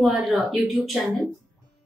to our uh, YouTube channel.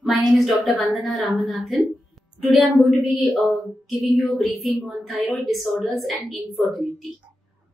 My name is Dr. Vandana Ramanathan. Today I'm going to be uh, giving you a briefing on thyroid disorders and infertility.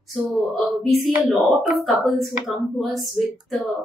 So uh, we see a lot of couples who come to us with uh,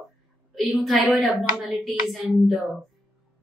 you know thyroid abnormalities and uh,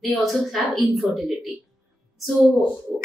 they also have infertility. So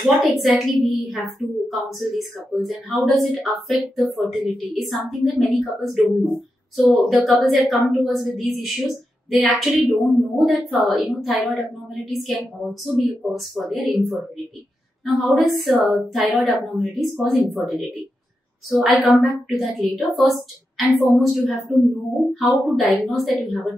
what exactly we have to counsel these couples and how does it affect the fertility is something that many couples don't know. So the couples that come to us with these issues, they actually don't know that uh, you know thyroid abnormalities can also be a cause for their infertility. Now, how does uh, thyroid abnormalities cause infertility? So I'll come back to that later. First and foremost, you have to know how to diagnose that you have a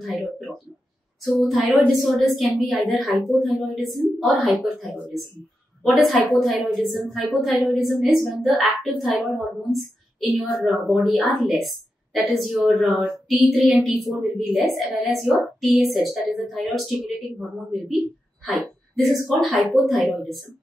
thyroid problem. So thyroid disorders can be either hypothyroidism or hyperthyroidism. What is hypothyroidism? Hypothyroidism is when the active thyroid hormones in your uh, body are less. That is your uh, T3 and T4 will be less as well as your TSH that is the thyroid stimulating hormone will be high. This is called hypothyroidism.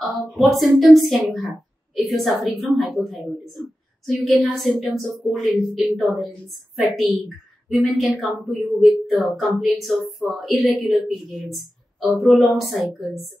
Uh, what symptoms can you have if you're suffering from hypothyroidism? So you can have symptoms of cold intolerance, fatigue, women can come to you with uh, complaints of uh, irregular periods, uh, prolonged cycles,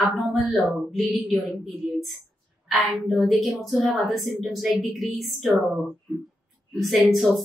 abnormal bleeding during periods, and they can also have other symptoms like decreased sense of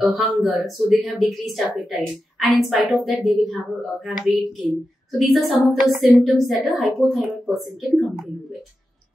hunger. So they have decreased appetite, and in spite of that, they will have a have weight gain. So these are some of the symptoms that a hypothyroid person can come with.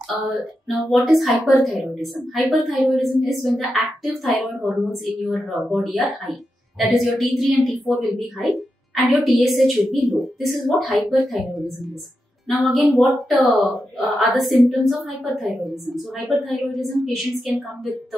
Uh, now, what is hyperthyroidism? Hyperthyroidism is when the active thyroid hormones in your uh, body are high. That is, your T3 and T4 will be high and your TSH will be low. This is what hyperthyroidism is. Now, again, what uh, uh are the symptoms of hyperthyroidism? So, hyperthyroidism patients can come with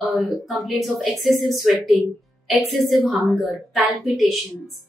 uh, uh, complaints of excessive sweating, excessive hunger, palpitations,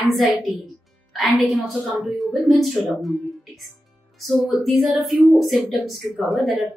anxiety, and they can also come to you with menstrual abnormalities. So these are a few symptoms to cover. There are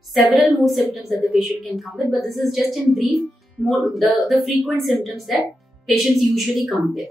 several more symptoms that the patient can come with, but this is just in brief more the, the frequent symptoms that patients usually come with.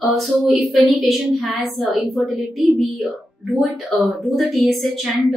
Uh, so if any patient has uh, infertility, we uh, do it, uh, do the TSH and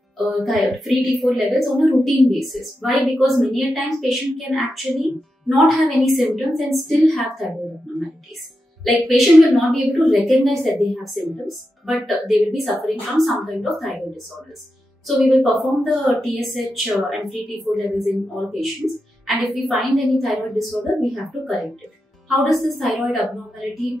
uh, uh, free T4 levels on a routine basis. Why? Because many a times patient can actually not have any symptoms and still have thyroid abnormalities like patient will not be able to recognize that they have symptoms but uh, they will be suffering from some kind of thyroid disorders so we will perform the tsh uh, and free t4 levels in all patients and if we find any thyroid disorder we have to correct it how does this thyroid abnormality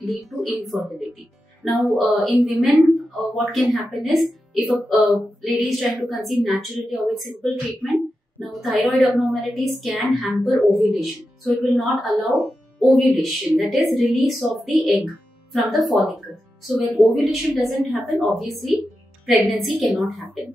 lead to infertility now uh, in women uh, what can happen is if a lady is trying to conceive naturally or with simple treatment now thyroid abnormalities can hamper ovulation so it will not allow ovulation, that is release of the egg from the follicle. So when ovulation doesn't happen, obviously pregnancy cannot happen.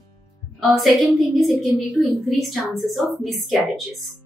Uh, second thing is it can lead to increased chances of miscarriages.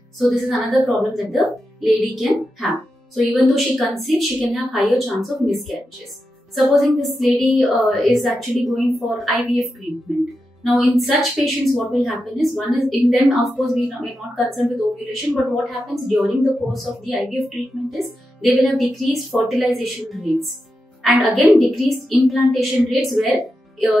So this is another problem that the lady can have. So even though she conceives, she can have higher chance of miscarriages. Supposing this lady uh, is actually going for IVF treatment now, in such patients, what will happen is one is in them, of course, we are not concerned with ovulation, but what happens during the course of the IVF treatment is they will have decreased fertilization rates and again decreased implantation rates where uh,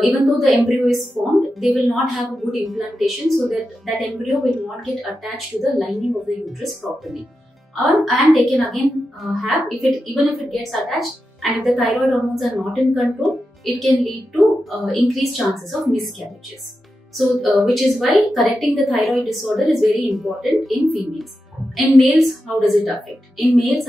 even though the embryo is formed, they will not have a good implantation so that that embryo will not get attached to the lining of the uterus properly. Um, and they can again uh, have, if it even if it gets attached and if the thyroid hormones are not in control, it can lead to uh, increased chances of miscarriages. So, uh, which is why correcting the thyroid disorder is very important in females. In males, how does it affect? In males,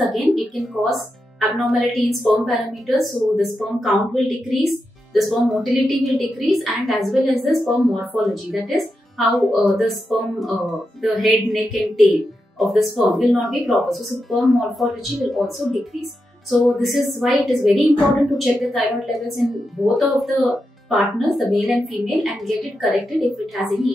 again, it can cause abnormality in sperm parameters. So, the sperm count will decrease, the sperm motility will decrease, and as well as the sperm morphology. That is how uh, the sperm, uh, the head, neck, and tail of the sperm will not be proper. So, sperm morphology will also decrease. So this is why it is very important to check the thyroid levels in both of the partners, the male and female, and get it corrected if it has any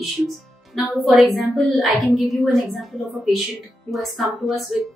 issues. Now, for example, I can give you an example of a patient who has come to us with,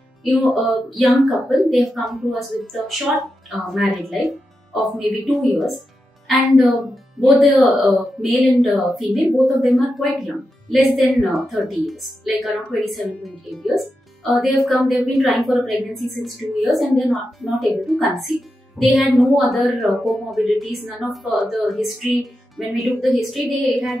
you know, a young couple. They have come to us with a short uh, married life of maybe two years, and uh, both the uh, male and uh, female, both of them are quite young, less than uh, 30 years, like around 27, 28 years uh, they have come, they've been trying for a pregnancy since two years and they're not, not able to conceive. They had no other uh, comorbidities, none of uh, the history. When we took the history, they had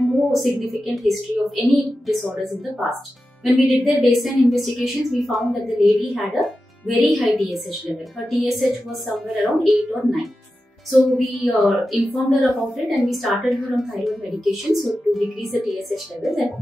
no significant history of any disorders in the past. When we did their baseline investigations, we found that the lady had a very high TSH level. Her TSH was somewhere around 8 or 9. So we uh, informed her about it and we started her on thyroid medication so to decrease the TSH levels and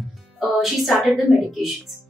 uh, she started the medications.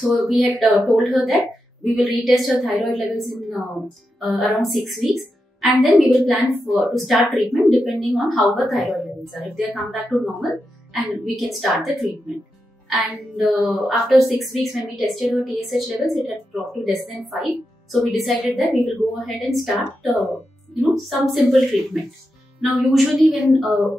So we had uh, told her that we will retest her thyroid levels in uh, uh, around 6 weeks and then we will plan for to start treatment depending on how her thyroid levels are. If they come back to normal and we can start the treatment. And uh, after 6 weeks when we tested her TSH levels it had dropped to less than 5. So we decided that we will go ahead and start you know some simple treatment. Now usually when uh,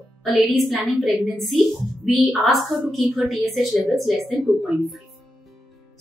a lady is planning pregnancy, we ask her to keep her TSH levels less than 2.5.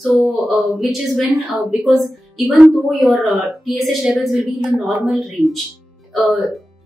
So uh, which is when uh, because even though your uh, TSH levels will be in the normal range, uh,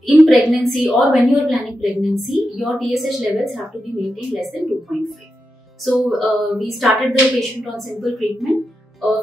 in pregnancy or when you are planning pregnancy, your TSH levels have to be maintained less than 2.5. So uh, we started the patient on simple treatment.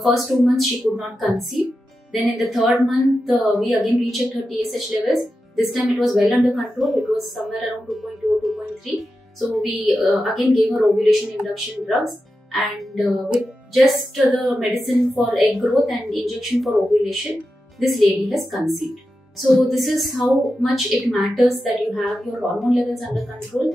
first two months she could not conceive then in the third month, uh, we again rechecked her TSH levels. This time it was well under control. It was somewhere around 2.2 or 2.3. So we uh, again gave her ovulation induction drugs and uh, with just the medicine for egg growth and injection for ovulation, this lady has conceived. So this is how much it matters that you have your hormone levels under control,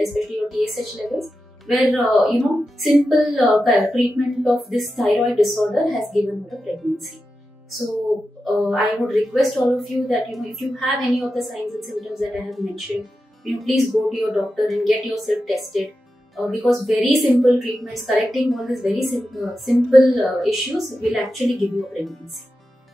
especially your TSH levels, where uh, you know simple uh, treatment of this thyroid disorder has given her a pregnancy. So uh, I would request all of you that you know if you have any of the signs and symptoms that I have mentioned, you know, please go to your doctor and get yourself tested. Uh, because very simple treatments, correcting all these very sim uh, simple uh, issues will actually give you a pregnancy.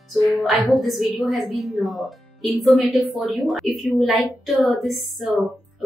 So I hope this video has been uh, informative for you. If you liked uh, this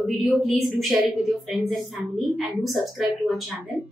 video, please do share it with your friends and family and do subscribe to our channel.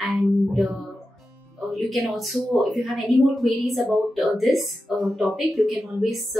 And uh, you can also, if you have any more queries about uh, this uh, topic, you can always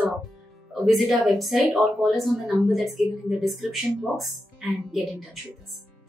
visit our website or call us on the number that's given in the description box and get in touch with us.